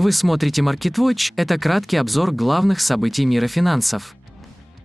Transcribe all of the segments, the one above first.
Вы смотрите MarketWatch – это краткий обзор главных событий мира финансов.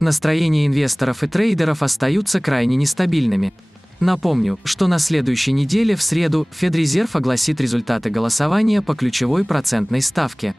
Настроения инвесторов и трейдеров остаются крайне нестабильными. Напомню, что на следующей неделе в среду Федрезерв огласит результаты голосования по ключевой процентной ставке.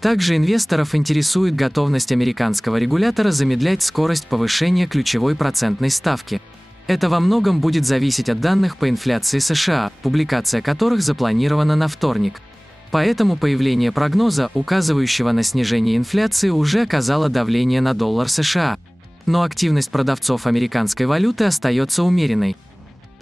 Также инвесторов интересует готовность американского регулятора замедлять скорость повышения ключевой процентной ставки. Это во многом будет зависеть от данных по инфляции США, публикация которых запланирована на вторник – Поэтому появление прогноза, указывающего на снижение инфляции, уже оказало давление на доллар США. Но активность продавцов американской валюты остается умеренной.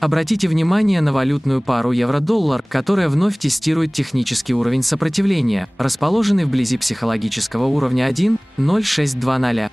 Обратите внимание на валютную пару евро-доллар, которая вновь тестирует технический уровень сопротивления, расположенный вблизи психологического уровня 1.0620.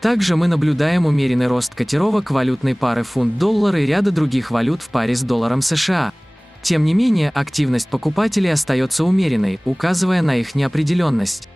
Также мы наблюдаем умеренный рост котировок валютной пары фунт-доллар и ряда других валют в паре с долларом США – тем не менее, активность покупателей остается умеренной, указывая на их неопределенность.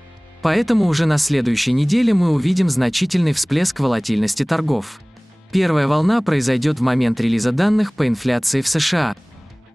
Поэтому уже на следующей неделе мы увидим значительный всплеск волатильности торгов. Первая волна произойдет в момент релиза данных по инфляции в США.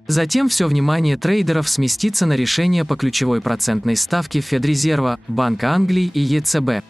Затем все внимание трейдеров сместится на решение по ключевой процентной ставке Федрезерва, Банка Англии и ЕЦБ.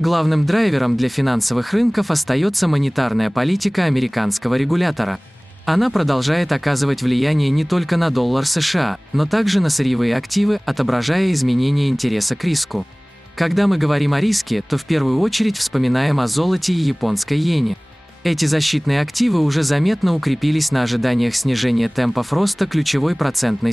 Главным драйвером для финансовых рынков остается монетарная политика американского регулятора – она продолжает оказывать влияние не только на доллар США, но также на сырьевые активы, отображая изменение интереса к риску. Когда мы говорим о риске, то в первую очередь вспоминаем о золоте и японской иене. Эти защитные активы уже заметно укрепились на ожиданиях снижения темпов роста ключевой процентной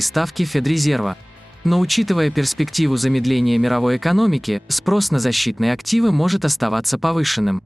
ставки Федрезерва. Но учитывая перспективу замедления мировой экономики, спрос на защитные активы может оставаться повышенным.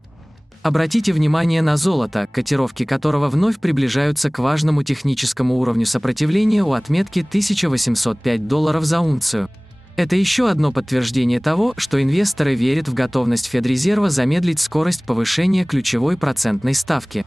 Обратите внимание на золото, котировки которого вновь приближаются к важному техническому уровню сопротивления у отметки 1805 долларов за унцию. Это еще одно подтверждение того, что инвесторы верят в готовность Федрезерва замедлить скорость повышения ключевой процентной ставки.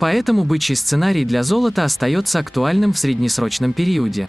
Поэтому бычий сценарий для золота остается актуальным в среднесрочном периоде.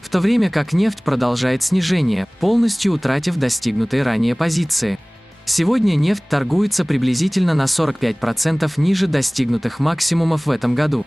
В то время как нефть продолжает снижение, полностью утратив достигнутые ранее позиции – Сегодня нефть торгуется приблизительно на 45% ниже достигнутых максимумов в этом году.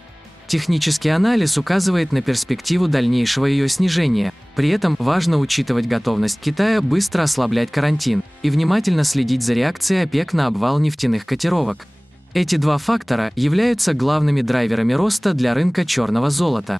Технический анализ указывает на перспективу дальнейшего ее снижения. При этом важно учитывать готовность Китая быстро ослаблять карантин и внимательно следить за реакцией ОПЕК на обвал нефтяных котировок. Эти два фактора являются главными драйверами роста для рынка черного золота.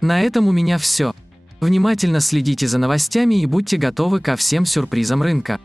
На этом у меня все. Внимательно следите за новостями и будьте готовы ко всем сюрпризам рынка.